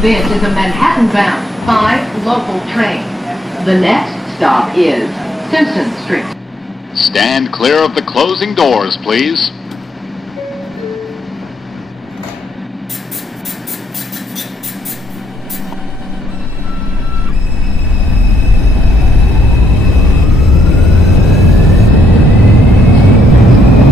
This is a Manhattan-bound five local train. The next stop is Simpson Street. Stand clear of the closing doors, please.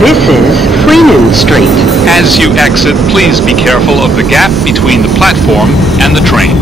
This is Freeman Street. As you exit, please be careful of the gap between the platform and the train.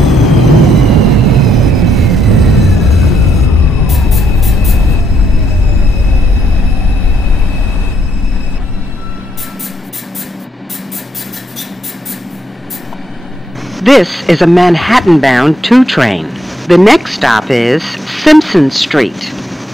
This is a Manhattan-bound 2 train. The next stop is Simpson Street.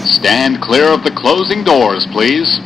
Stand clear of the closing doors, please.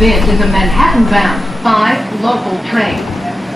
This is a Manhattan-bound five local train.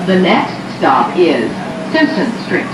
The next stop is Simpson Street.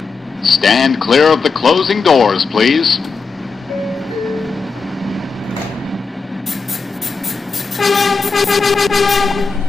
Stand clear of the closing doors, please.